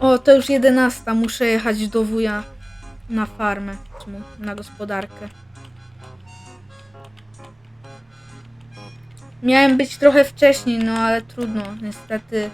O, to już 11. Muszę jechać do wuja na farmę, na gospodarkę. Miałem być trochę wcześniej, no ale trudno. Niestety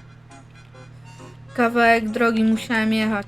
kawałek drogi musiałem jechać.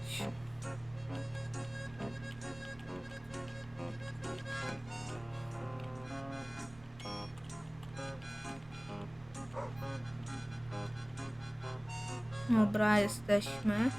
Dobra, jesteśmy.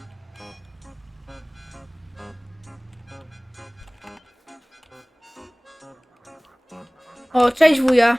O, cześć wuja.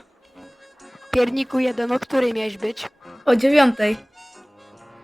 Pierniku jeden, o której miałeś być? O dziewiątej.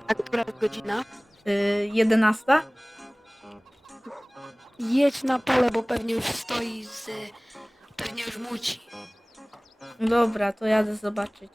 A która jest godzina? Yy, jedenasta? Jedź na pole, bo pewnie już stoi z... Pewnie już muci. Dobra, to jadę zobaczyć.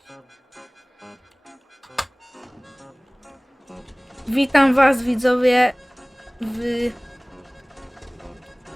Witam was widzowie w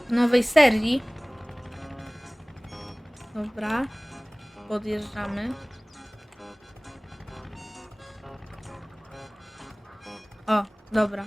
nowej serii. Dobra. Podjeżdżamy. O, dobra.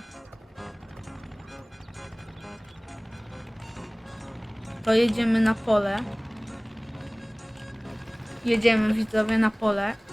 To jedziemy na pole. Jedziemy widzowie na pole.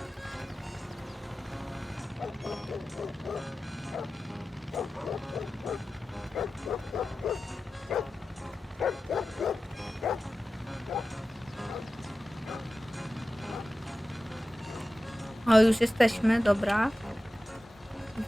O, już jesteśmy, dobra.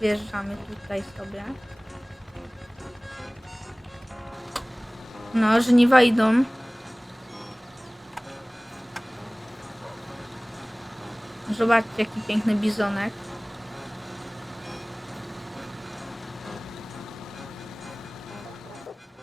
Wjeżdżamy tutaj sobie. No, żniwa idą. Zobaczcie, jaki piękny bizonek.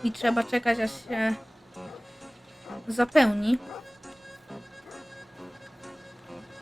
I trzeba czekać, aż się zapełni.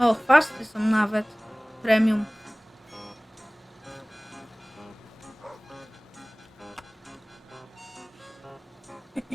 O, chwasty są nawet. Premium.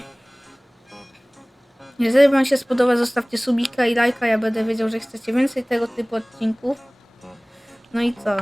Jeżeli Wam się spodoba, zostawcie subika i lajka. Ja będę wiedział, że chcecie więcej tego typu odcinków. No i co?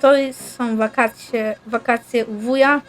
To są wakacje, wakacje u wuja.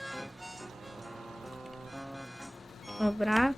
Dobra.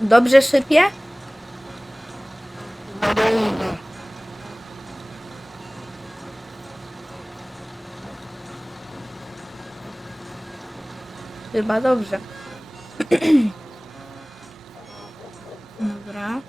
Dobrze sypie? Chyba dobrze. Dobra.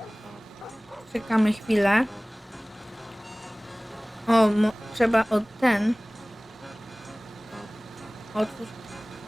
Czekamy chwilę. O, trzeba od ten. Otwórz,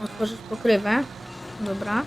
otworzyć pokrywę. Dobra.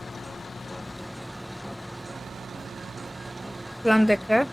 Plandekę.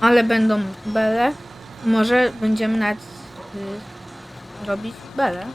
Ale będą bele. Może będziemy nawet y, robić bele.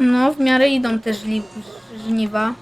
No, w miarę idą te żli- żniwa.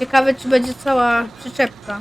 Ciekawe, czy będzie cała przyczepka.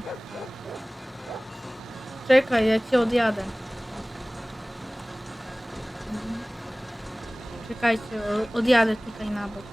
Czekaj, ja cię odjadę. Czekajcie, odjadę tutaj na bok.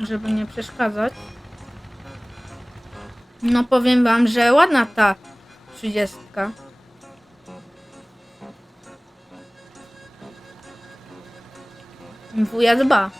Żeby nie przeszkadzać. No powiem wam, że ładna ta trzydziestka. Wuja dba.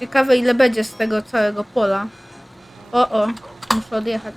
Ciekawe ile będzie z tego całego pola. O, o, muszę odjechać.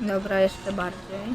Dobra, jeszcze bardziej.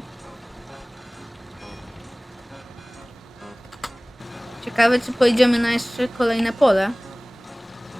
Ciekawe, czy pojedziemy na jeszcze kolejne pole.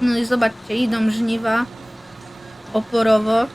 No i zobaczcie, idą żniwa oporowo.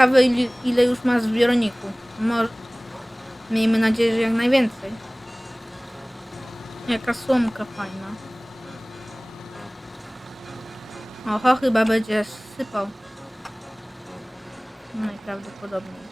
Ciekawe ile, ile już ma w zbiorniku. Mo- Miejmy nadzieję, że jak najwięcej. Jaka słomka fajna. Oho, chyba będzie sypał. Najprawdopodobniej.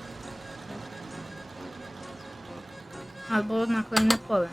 Albo na kolejne pole.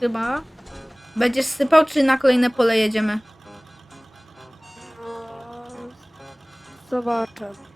Chyba. Będziesz sypał, czy na kolejne pole jedziemy? Zobaczę.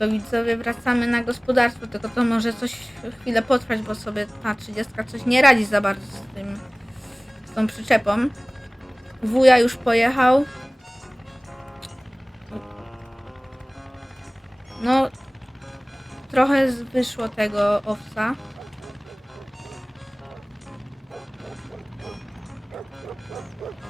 To widzowie wracamy na gospodarstwo, tylko to może coś chwilę potrwać, bo sobie ta 30 coś nie radzi za bardzo z tym, z tą przyczepą. Wuja już pojechał. No, trochę wyszło tego owca.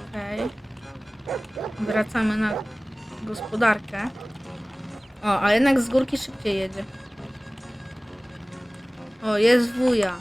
Okej. Wracamy na gospodarkę. O, a jednak z górki szybciej jedzie. O, jest wuja.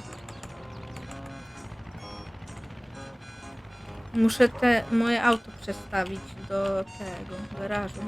Muszę te moje auto przestawić do tego garażu.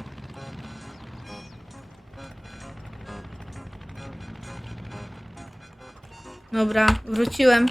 Dobra, wróciłem.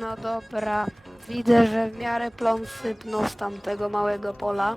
No dobra. Widzę, że w miarę plon sypnął z tamtego małego pola.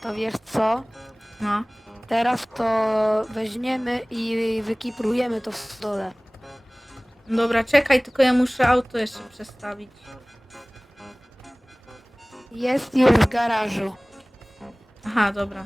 To wiesz co? No. Teraz to weźmiemy i wykiprujemy to w stole. Dobra, czekaj, tylko ja muszę auto jeszcze przestawić. Jest już w garażu. Aha, dobra.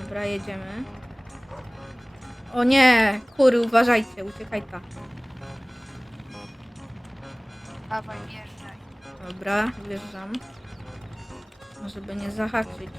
Dobra, jedziemy. O nie, kury, uważajcie, uciekaj ta. Dawaj, wjeżdżaj. Dobra, wjeżdżam. Żeby nie zahaczyć.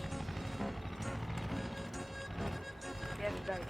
Wjeżdżaj.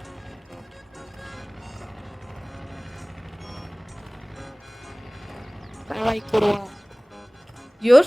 Dawaj kurwa. Już?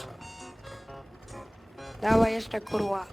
Dawaj jeszcze kurwa.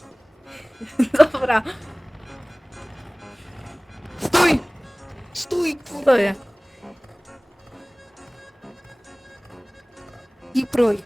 Dobra, Stój! Stój kurwa. stoję. Kipruj.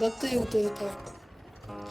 Do tyłu tylko.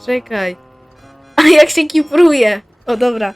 Czekaj. A jak się kipruje? O, dobra.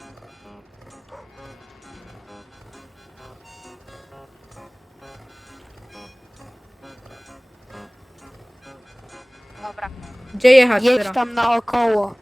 Dobra. Gdzie jechać Jedź teraz? tam naokoło.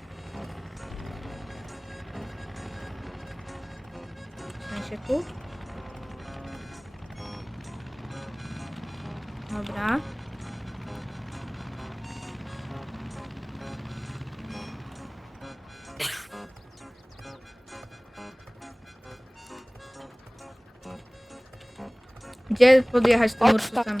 Gdzie podjechać tym Ursusem?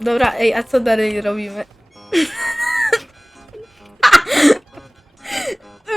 Dobra, ej, a co dalej robimy?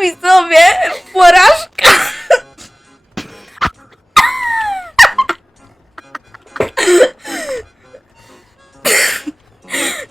Widzowie, porażka!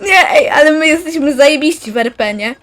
Nie, ej, ale my jesteśmy zajebiści w RP? Nie,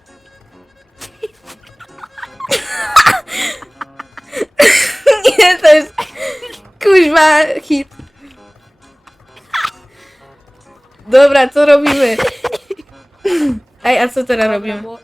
Dobra, co robimy? Ej, a co teraz Dobra, robimy? mło-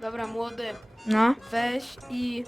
Dobra, młody. No, Weź i...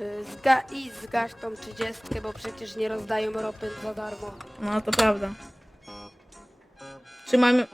y, Zga i zgaś tą trzydziestkę, bo przecież nie rozdają ropy za darmo. no to prawda. Czy mam,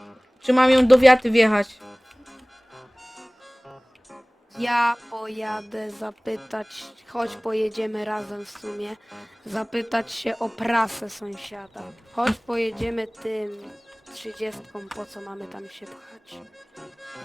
czy mam ją do wiaty wjechać? Ja pojadę zapytać, choć pojedziemy razem w sumie, zapytać się o prasę sąsiada. Chodź pojedziemy tym trzydziestką, po co mamy tam się pchać.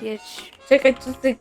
Jedź, Czekaj, co ty...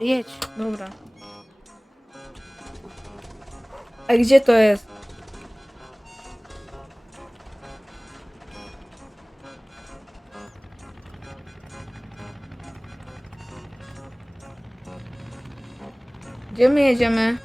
jedź. Dobra. A gdzie to jest? Gdzie my jedziemy?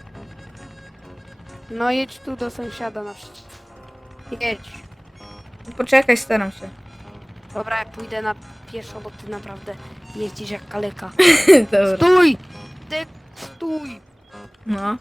No jedź tu do sąsiada na przecież. Jedź. Poczekaj, staram się. Dobra, ja pójdę na pieszo, bo ty naprawdę jeździsz jak kaleka. Dobra. Stój! Ty stój! No.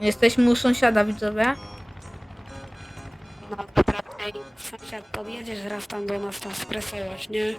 Jesteśmy u sąsiada, widzowie. Podjedziesz raz tam do nas tam stresować, nie?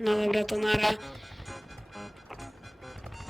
No, dobra, to nara.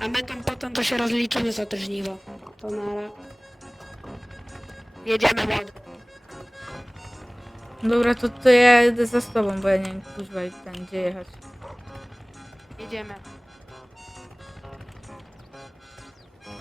A my tam potem to się rozliczymy za te żniwo. To nara. Jedziemy młody. Dobra, to, to ja jedę za tobą, bo ja nie wiem, kuźwa, ten, gdzie jechać. Jedziemy.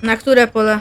Na które pole?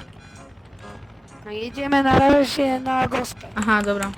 No jedziemy na razie na gospę. Aha, dobra.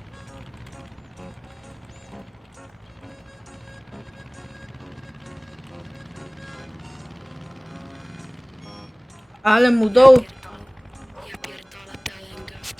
Ale mu doł. Ja pierdolę telengas,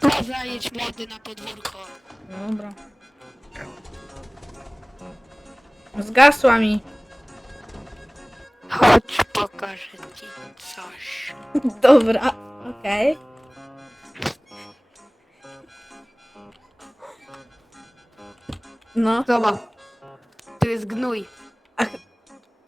kurwa. Zajedź młody na podwórko. Dobra. Zgasła mi. Pokażę ci coś. Dobra, okej. No, Zobacz. Tu jest gnój.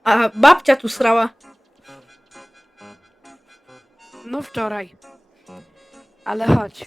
a babcia tu srała. No wczoraj. Ale chodź.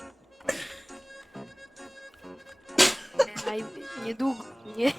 Naj... Niedługo. Nie.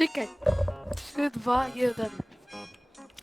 Czekaj. 3, 2, 1.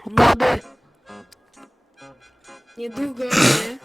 Młody. Niedługo, nie?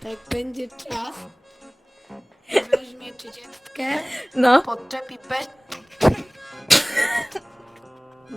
Tak będzie czas. Weźmie trzydziestkę, No, podczepi bez...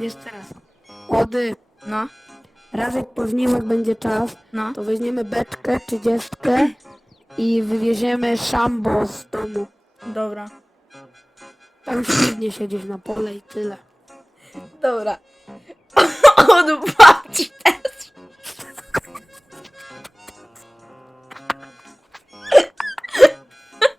Jeszcze raz. Młody. no, Raz jak po żniwach będzie czas, no. to weźmiemy beczkę, trzydziestkę i wywieziemy szambo z domu. Dobra. Tam świetnie siedzieć na pole i tyle. Dobra. Od babci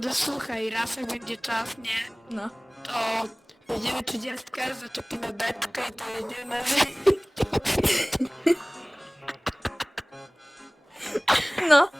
Młody, słuchaj, raz jak będzie czas, nie? no. To weźmiemy trzydziestkę, zaczepimy beczkę i pojedziemy. No.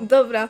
Dobra.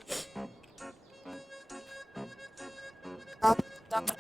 No, dobra.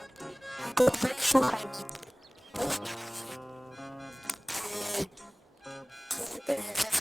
To weź, słuchaj mnie. Trzeba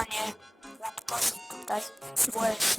nie nadkosić tutaj Włeś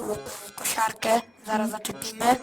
kosiarkę, zaraz zaczepimy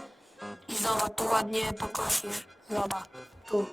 i zobacz, tu ładnie pokosisz. Zobacz, tu,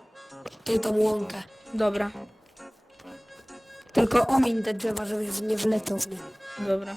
ty tą łąkę. Dobra. Tylko omiń te drzewa, żebyś nie wleciał w nie. Dobra.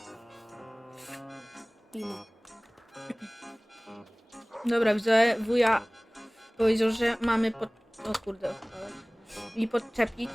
Mimo. Dobra, widzę, wuja powiedział, że mamy pod... O kurde, odpalać. I podczepić.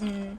Mm.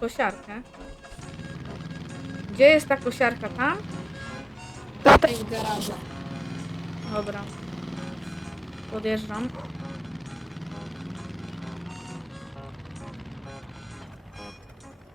Kosiarkę. Gdzie jest ta kosiarka? Tam? Tutaj w garażu. Dobra. Podjeżdżam.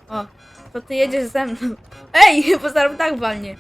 O, to ty jedziesz ze mną. Ej, bo zaraz tak walnie.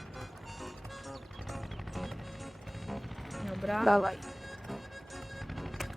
Dobra. Dawaj.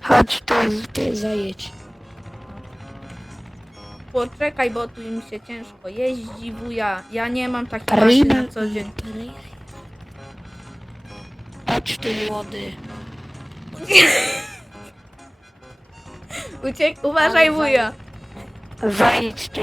Chodź tu, ty zajedź. Poczekaj, bo tu mi się ciężko jeździ, wuja. Ja nie mam takich maszyn na co dzień. Chodź tu młody. Uciek, uważaj, wuja. Zajedź tu.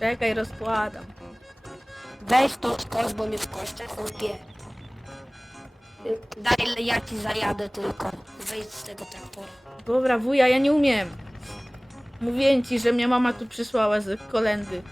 Czekaj, rozkładam. Weź to skos, bo mnie w kościach chłopie. Daj, ja ci zajadę tylko. Wejdź z tego traktora. Dobra, wuja, ja nie umiem. Mówiłem ci, że mnie mama tu przysłała z kolendy.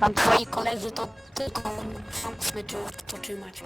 Tam twoi koledzy to tylko są smyczy potrzymać.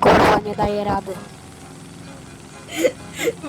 Kurwa nie daje rady.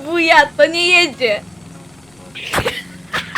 Wuja, to nie jedzie.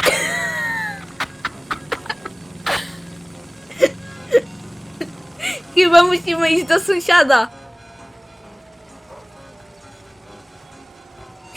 Chyba musimy iść do sąsiada.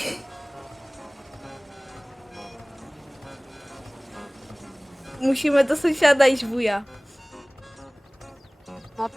Musimy do sąsiada iść wuja. No,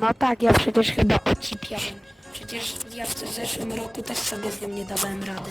no tak, ja przecież chyba ocipiałem. Przecież ja w zeszłym roku też sobie z nią nie dawałem rady.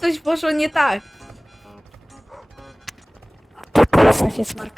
Coś poszło nie tak. Nie śmiej.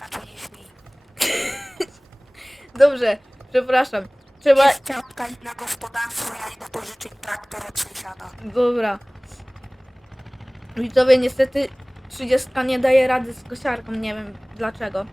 Dobrze, przepraszam. Trzeba... Jest ciapka na gospodarstwo, ja idę pożyczyć traktor od sąsiada. Dobra. Widzowie, niestety 30 nie daje rady z kosiarką, nie wiem dlaczego.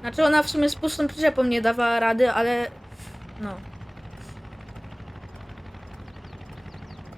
Znaczy ona w sumie z pustą przyczepą nie dawała rady, ale no.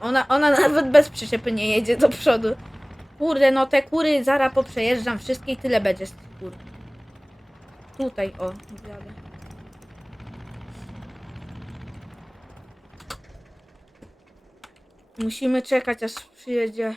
Ona, ona nawet bez przyczepy nie jedzie do przodu. Kurde, no te kury zaraz poprzejeżdżam wszystkie i tyle będzie z kur. Tutaj, o, jadę. Musimy czekać, aż przyjedzie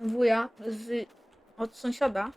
wuja z, od sąsiada.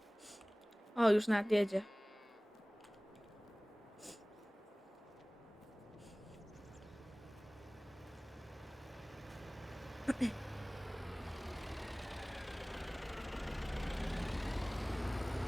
O, już nawet jedzie.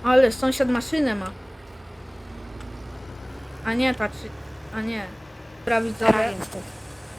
Ale sąsiad maszynę ma. A nie, ta czy... A nie. Prawi Zaraz jestem.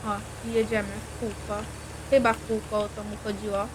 o, i jedziemy w kółko. Chyba w kółko o to mu chodziło.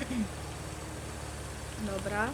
Dobra.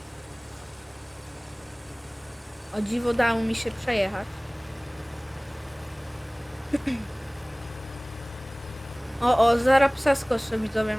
O dziwo dało mi się przejechać. O, o, zaraz psa skoszę widzowie.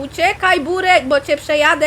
Uciekaj, Burek, bo cię przejadę!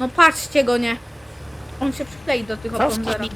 No patrzcie go, nie. On się przyklei do tych opon zaraz.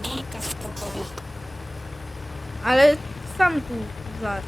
Ale sam tu zaraz.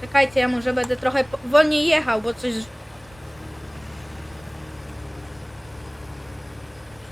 Czekajcie, ja może będę trochę wolniej jechał, bo coś...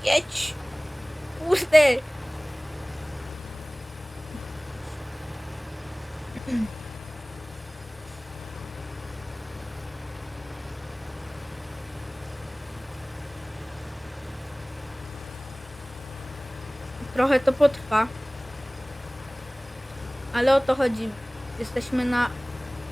Jedź! Kurde! Trochę to potrwa. Ale o to chodzi. Jesteśmy na...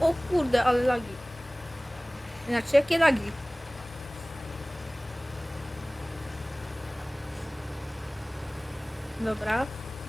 O kurde, ale lagi. Znaczy, jakie lagi? Dobra.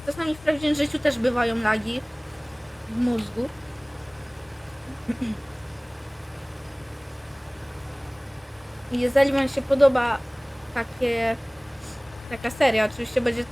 Czasami w prawdziwym życiu też bywają lagi w mózgu. Jeżeli Wam się podoba takie, taka seria, oczywiście będzie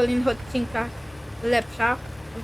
kolejnych odcinkach lepsza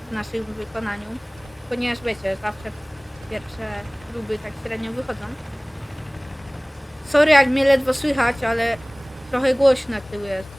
w naszym wykonaniu, ponieważ wiecie, zawsze pierwsze próby tak średnio wychodzą. Sorry jak mnie ledwo słychać, ale trochę głośno tył jest.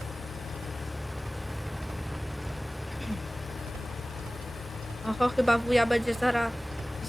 Oho, chyba wuja będzie zaraz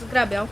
zgrabiał.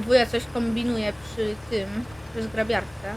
Wuja coś kombinuje przy tym, przy zgrabiarce.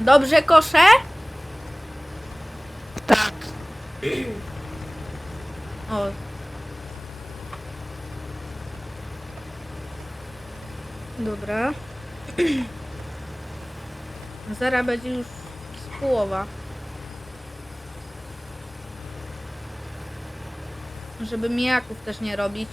Dobrze koszę? Tak. O. Dobra. Zara będzie już z połowa. Żeby mijaków też nie robić.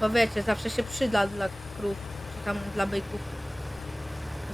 Bo wiecie, zawsze się przyda dla krów, czy tam dla byków.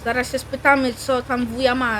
Zaraz się spytamy, co tam wuja ma.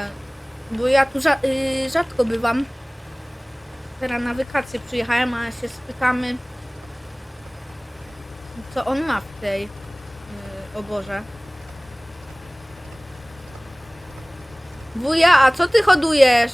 Bo ja tu rza- y, rzadko bywam teraz na wykację przyjechałem, a się spytamy, co on ma w tej yy, oborze. Wuja, a co ty hodujesz?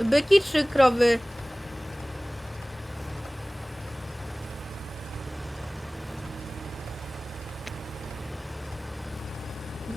Byki czy krowy?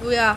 Wuja,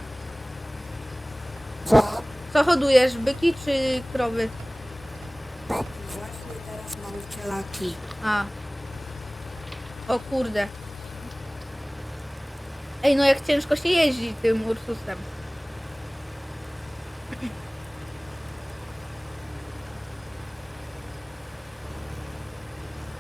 Co? co hodujesz? Byki czy krowy? Właśnie teraz mam cielaki. A. O kurde. Ej, no jak ciężko się jeździ tym Ursusem.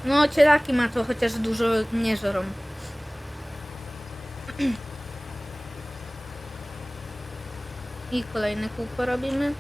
No, cielaki ma to chociaż dużo nie. I kolejne kółko robimy.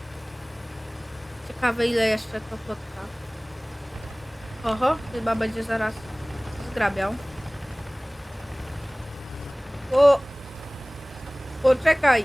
Ciekawe ile jeszcze to potrwa. Oho, chyba będzie zaraz zgrabiał. O! Poczekaj!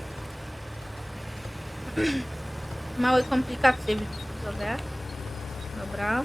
Małe komplikacje widzę. Dobra.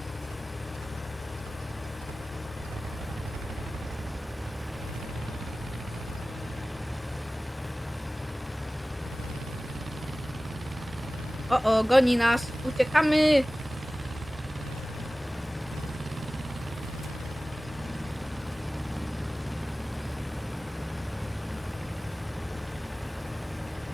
O, o, goni nas. Uciekamy.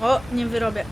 O, nie wyrobię.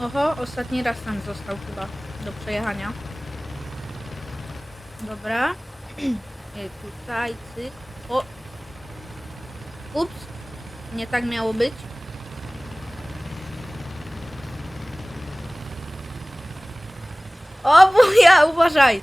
Oho, ostatni raz tam został chyba do przejechania. Dobra. I tutaj, cyk. O! Ups! Nie tak miało być. O, wuja, uważaj!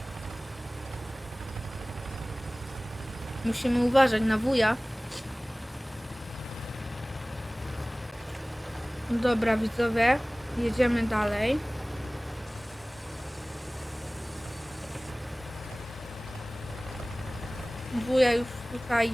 Musimy uważać na wuja. Dobra, widzowie. Jedziemy dalej. Wuja już tutaj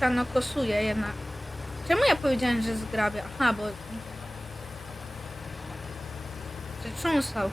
siano kosuje jednak. Czemu ja powiedziałem, że zgrabia? Aha, bo... Przetrząsał.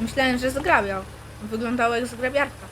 Myślałem, że zgrabiał. Wyglądało jak zgrabiarka.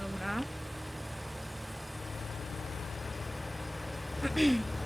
Dobra.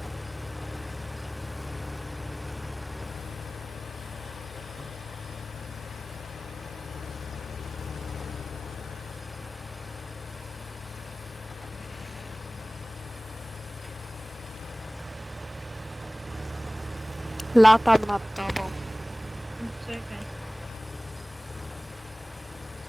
Latam nad tobą. Czekaj.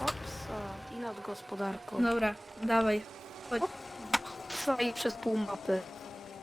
Opsa. I nad gospodarką. Dobra, dawaj. Chodź. I przez pół mapy.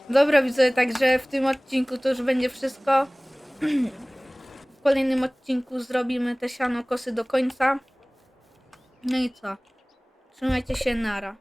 Dobra, widzę, także w tym odcinku to już będzie wszystko. W kolejnym odcinku zrobimy te siano kosy do końca. No i co? Trzymajcie się, nara.